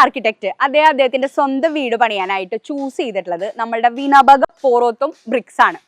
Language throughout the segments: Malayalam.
ആർക്കിടെക്ട് അദ്ദേഹം അദ്ദേഹത്തിന്റെ സ്വന്തം വീട് പണിയാനായിട്ട് ചൂസ് ചെയ്തിട്ടുള്ളത് നമ്മളുടെ വിനബക പോറോത്തും ബ്രിക്സ് ആണ്.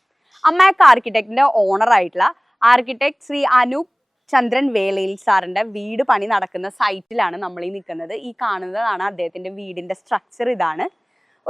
അമ്മയൊക്കെ ആർക്കിടെക്ടിന്റെ ഓണർ ആയിട്ടുള്ള ആർക്കിടെക്ട് ശ്രീ അനൂപ് ചന്ദ്രൻ വേലയിൽ സാറിന്റെ വീട് പണി നടക്കുന്ന സൈറ്റിലാണ് നമ്മൾ ഈ നിൽക്കുന്നത്. ഈ കാണുന്നതാണ് അദ്ദേഹത്തിന്റെ വീടിന്റെ സ്ട്രക്ചർ ഇതാണ്.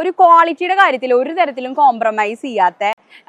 ഒരു ക്വാളിറ്റിയുടെ കാര്യത്തിൽ ഒരു തരത്തിലും കോംപ്രമൈസ് ചെയ്യാത്ത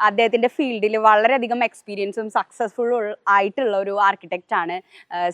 അദ്ദേഹത്തിന്റെ ഫീൽഡിൽ വളരെയധികം എക്സ്പീരിയൻസും സക്സസ്ഫുൾ ആയിട്ടുള്ള ഒരു ആർക്കിടെക്റ്റ് ആണ്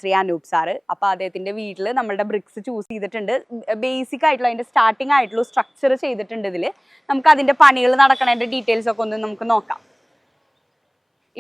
ശ്രീ അനൂപ് സാറ്. അപ്പോൾ അദ്ദേഹത്തിന്റെ വീട്ടിൽ നമ്മളുടെ ബ്രിക്സ് ചൂസ് ചെയ്തിട്ടുണ്ട്. ബേസിക് ആയിട്ടുള്ള അതിന്റെ സ്റ്റാർട്ടിംഗ് ആയിട്ടുള്ള സ്ട്രക്ചർ ചെയ്തിട്ടുണ്ട് ഇതിൽ നമുക്ക് അതിന്റെ പണികൾ നടക്കണതിന്റെ ഡീറ്റെയിൽസ് ഒക്കെ ഒന്ന് നമുക്ക് നോക്കാം.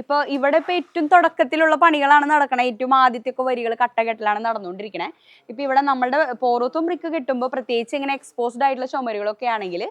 ഇപ്പോൾ ഇവിടെ ഇപ്പൊ ഏറ്റവും തുടക്കത്തിലുള്ള പണികളാണ് നടക്കുന്നത് ഏറ്റവും ആദ്യത്തെ ഒക്കെ വരികൾ കട്ടകെട്ടിലാണ് നടന്നുകൊണ്ടിരിക്കണേ. ഇപ്പൊ ഇവിടെ നമ്മുടെ പോറത്തും ബ്രിക്ക് കിട്ടുമ്പോൾ പ്രത്യേകിച്ച് ഇങ്ങനെ എക്സ്പോസ്ഡ് ആയിട്ടുള്ള ചുമരുകളൊക്കെ ആണെങ്കിൽ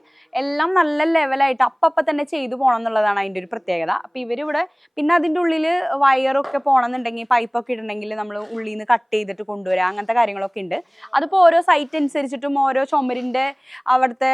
എല്ലാം നല്ല ലെവലായിട്ട് അപ്പം തന്നെ ചെയ്തു പോകണം എന്നുള്ളതാണ് അതിന്റെ ഒരു പ്രത്യേകത. അപ്പൊ ഇവരിവിടെ പിന്നെ അതിന്റെ ഉള്ളിൽ വയറൊക്കെ പോകണമെന്നുണ്ടെങ്കിൽ പൈപ്പൊക്കെ ഇടണമെങ്കിൽ നമ്മൾ ഉള്ളിൽ നിന്ന് കട്ട് ചെയ്തിട്ട് കൊണ്ടുവരാം അങ്ങനത്തെ കാര്യങ്ങളൊക്കെ ഉണ്ട്. അതിപ്പോൾ ഓരോ സൈറ്റ് അനുസരിച്ചിട്ടും ഓരോ ചുമരിന്റെ അവിടുത്തെ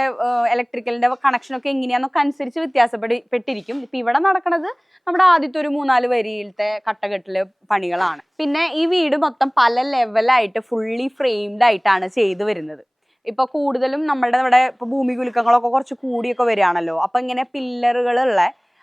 ഇലക്ട്രിക്കലിന്റെ കണക്ഷനൊക്കെ എങ്ങനെയാണെന്നൊക്കെ അനുസരിച്ച് വ്യത്യാസപ്പെടി പെട്ടിരിക്കും. ഇപ്പൊ ഇവിടെ നടക്കുന്നത് നമ്മുടെ ആദ്യത്തെ ഒരു മൂന്നാൽ വരിയിലത്തെ കട്ടകെട്ടിൽ പണികളാണ്. പിന്നെ ഈ വീട് മൊത്തം പല ലെവലായിട്ട് ഫുള്ളി ഫ്രെയിംഡ് ആയിട്ടാണ് ചെയ്തു വരുന്നത്. ഇപ്പൊ കൂടുതലും നമ്മുടെ ഇവിടെ ഇപ്പൊ ഭൂമി കുലുക്കങ്ങളൊക്കെ കുറച്ച് കൂടിയൊക്കെ വരികയാണല്ലോ. അപ്പൊ ഇങ്ങനെ പില്ലറുകളുള്ള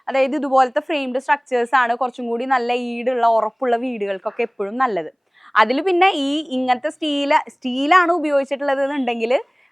അതായത് ഇതുപോലത്തെ ഫ്രെയിംഡ് സ്ട്രക്ചേഴ്സ് ആണ് കുറച്ചും കൂടി നല്ല ഈടുള്ള ഉറപ്പുള്ള വീടുകൾക്കൊക്കെ എപ്പോഴും നല്ലത്. അതിൽ പിന്നെ ഈ ഇങ്ങനത്തെ സ്റ്റീല സ്റ്റീലാണ് ഉപയോഗിച്ചിട്ടുള്ളത് എന്നുണ്ടെങ്കിൽ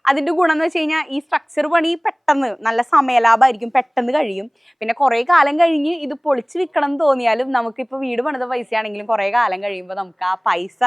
അതിന്റെ ഗുണം എന്ന് വെച്ച് കഴിഞ്ഞാൽ ഈ സ്ട്രക്ചർ പണി പെട്ടെന്ന് നല്ല സമയലാഭമായിരിക്കും പെട്ടെന്ന് കഴിയും. പിന്നെ കുറേ കാലം കഴിഞ്ഞ് ഇത് പൊളിച്ച് വിൽക്കണം എന്ന് തോന്നിയാലും നമുക്കിപ്പോൾ വീട് പണിത പൈസയാണെങ്കിലും കുറേ കാലം കഴിയുമ്പോൾ നമുക്ക് ആ പൈസ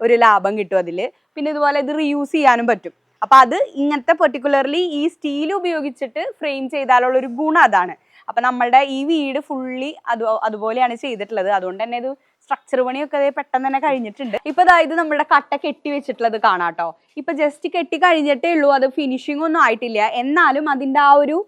ഒരു ലാഭം കിട്ടും അതിൽ പിന്നെ ഇതുപോലെ ഇത് റീയൂസ് ചെയ്യാനും പറ്റും. അപ്പോൾ അത് ഇങ്ങനത്തെ പെർട്ടിക്കുലർലി ഈ സ്റ്റീൽ ഉപയോഗിച്ചിട്ട് ഫ്രെയിം ചെയ്താലുള്ള ഒരു ഗുണം അതാണ്. അപ്പം നമ്മളുടെ ഈ വീട് ഫുള്ളി അത് അതുപോലെയാണ് ചെയ്തിട്ടുള്ളത്. അതുകൊണ്ട് തന്നെ ഇത് സ്ട്രക്ചർ പണിയൊക്കെ അതേ പെട്ടെന്ന് തന്നെ കഴിഞ്ഞിട്ടുണ്ട്. ഇപ്പൊ അതായത് നമ്മുടെ കട്ട കെട്ടി വെച്ചിട്ടുള്ളത് കാണാട്ടോ ഇപ്പൊ ജസ്റ്റ് കെട്ടി കഴിഞ്ഞിട്ടേ ഉള്ളൂ അത് ഫിനിഷിംഗ് ഒന്നും ആയിട്ടില്ല. എന്നാലും അതിന്റെ ആ ഒരു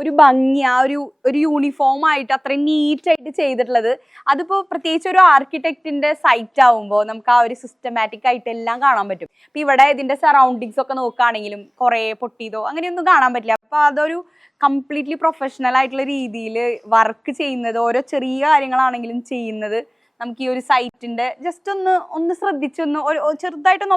ഒരു ഭംഗി ആ ഒരു ഒരു യൂണിഫോം ആയിട്ട് അത്രയും നീറ്റ് ആയിട്ട് ചെയ്തിട്ടുള്ളത്. അതിപ്പോ പ്രത്യേകിച്ച് ഒരു ആർക്കിടെക്റ്റിന്റെ സൈറ്റ് ആവുമ്പോൾ നമുക്ക് ആ ഒരു സിസ്റ്റമാറ്റിക് ആയിട്ട് എല്ലാം കാണാൻ പറ്റും. ഇപ്പൊ ഇവിടെ ഇതിന്റെ സറൗണ്ടിങ്സ് ഒക്കെ നോക്കുകയാണെങ്കിലും കുറെ പൊട്ടിയതോ അങ്ങനെയൊന്നും കാണാൻ പറ്റില്ല. അപ്പൊ അതൊരു കംപ്ലീറ്റ്ലി പ്രൊഫഷണൽ ആയിട്ടുള്ള രീതിയിൽ വർക്ക് ചെയ്യുന്നത് ഓരോ ചെറിയ കാര്യങ്ങളാണെങ്കിലും ചെയ്യുന്നത് നമുക്ക് ഈ ഒരു സൈറ്റിന്റെ ജസ്റ്റ് ഒന്ന് ഒന്ന് ശ്രദ്ധിച്ചൊന്ന് ചെറുതായിട്ടൊന്ന്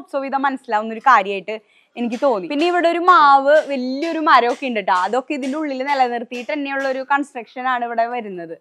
ഒബ്സർവ് ചെയ്താൽ മനസ്സിലാവുന്ന ഒരു കാര്യമായിട്ട് എനിക്ക് തോന്നി. പിന്നെ ഇവിടെ ഒരു മാവ് വലിയൊരു മരമൊക്കെ ഉണ്ട് കേട്ടോ അതൊക്കെ ഇതിന്റെ ഉള്ളിൽ നിലനിർത്തിയിട്ട് തന്നെയുള്ള ഒരു കൺസ്ട്രക്ഷൻ ആണ് ഇവിടെ വരുന്നത്.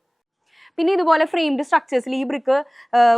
പിന്നെ ഇതുപോലെ ഫ്രെയിംഡ് സ്ട്രക്ചേഴ്സിൽ ഈ ബ്രിക്ക്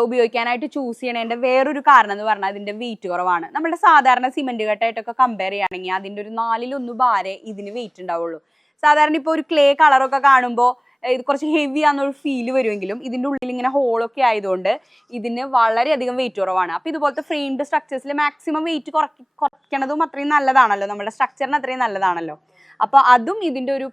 ഉപയോഗിക്കാനായിട്ട് ചൂസ് ചെയ്യണതിന്റെ വേറൊരു കാരണം എന്ന് പറഞ്ഞാൽ അതിന്റെ വെയിറ്റ് കുറവാണ്. നമ്മുടെ സാധാരണ സിമെന്റ് കട്ടായിട്ടൊക്കെ കമ്പയർ ചെയ്യുകയാണെങ്കിൽ അതിന്റെ ഒരു നാലിലൊന്ന് ഭാരേ ഇതിന് വെയിറ്റ് ഉണ്ടാവുള്ളൂ. സാധാരണ ഇപ്പോൾ ഒരു ക്ലേ കളറൊക്കെ കാണുമ്പോൾ ഇത് കുറച്ച് ഹെവി ആണെന്നൊരു ഫീൽ വരുമെങ്കിലും ഇതിന്റെ ഉള്ളിൽ ഇങ്ങനെ ഹോളൊക്കെ ആയതുകൊണ്ട് ഇതിന് വളരെയധികം വെയിറ്റ് കുറവാണ്. അപ്പോൾ ഇതുപോലത്തെ ഫ്രെയിംഡ് സ്ട്രക്ചേഴ്സിൽ മാക്സിമം വെയിറ്റ് കുറയ്ക്ക കുറയ്ക്കണതും അത്രയും നല്ലതാണല്ലോ. നമ്മുടെ സ്ട്രക്ചറിന് അത്രയും നല്ലതാണല്ലോ. അപ്പോൾ അതും ഇതിന്റെ ഒരു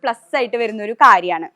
പ്ലസ് ആയിട്ട് വരുന്ന ഒരു കാര്യമാണ്.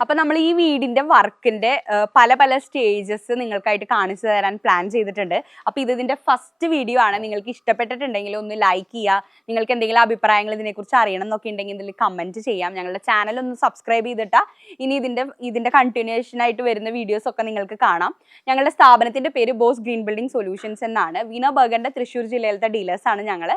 അപ്പൊ നമ്മൾ ഈ വീടിന്റെ വർക്കിന്റെ പല പല സ്റ്റേജസ് നിങ്ങൾക്കായിട്ട് കാണിച്ചു തരാൻ പ്ലാൻ ചെയ്തിട്ടുണ്ട്. അപ്പൊ ഇത് ഇതിന്റെ ഫസ്റ്റ് വീഡിയോ ആണ്. നിങ്ങൾക്ക് ഇഷ്ടപ്പെട്ടിട്ടുണ്ടെങ്കിൽ ഒന്ന് ലൈക്ക് ചെയ്യുക. നിങ്ങൾക്ക് എന്തെങ്കിലും അഭിപ്രായങ്ങൾ ഇതിനെക്കുറിച്ച് അറിയണം എന്നൊക്കെ ഉണ്ടെങ്കിൽ ഇതിൽ കമന്റ് ചെയ്യാം. ഞങ്ങളുടെ ചാനൽ ഒന്ന് സബ്സ്ക്രൈബ് ചെയ്തിട്ടാ. ഇനി ഇതിന്റെ ഇതിന്റെ കണ്ടിന്യൂഷൻ ആയിട്ട് വരുന്ന വീഡിയോസ് ഒക്കെ നിങ്ങൾക്ക് കാണാം. ഞങ്ങളുടെ സ്ഥാപനത്തിന്റെ പേര് ബോസ് ഗ്രീൻ ബിൽഡിംഗ് സൊല്യൂഷൻസ് എന്നാണ്. വിനോ ബർഗറിന്റെ തൃശ്ശൂർ ജില്ലയിലത്തെ ഡീലേഴ്സ് ആണ് ഞങ്ങൾ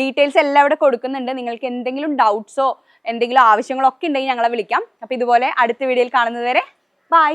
ഡീറ്റെയിൽസ് എല്ലാം ഇവിടെ കൊടുക്കുന്നുണ്ട്. നിങ്ങൾക്ക് എന്തെങ്കിലും ഡൗട്ട്സോ എന്തെങ്കിലും ആവശ്യങ്ങളൊക്കെ ഉണ്ടെങ്കിൽ ഞങ്ങളെ വിളിക്കാം. അപ്പോൾ ഇതുപോലെ അടുത്ത വീഡിയോയിൽ കാണുന്നത് വരെ ബൈ.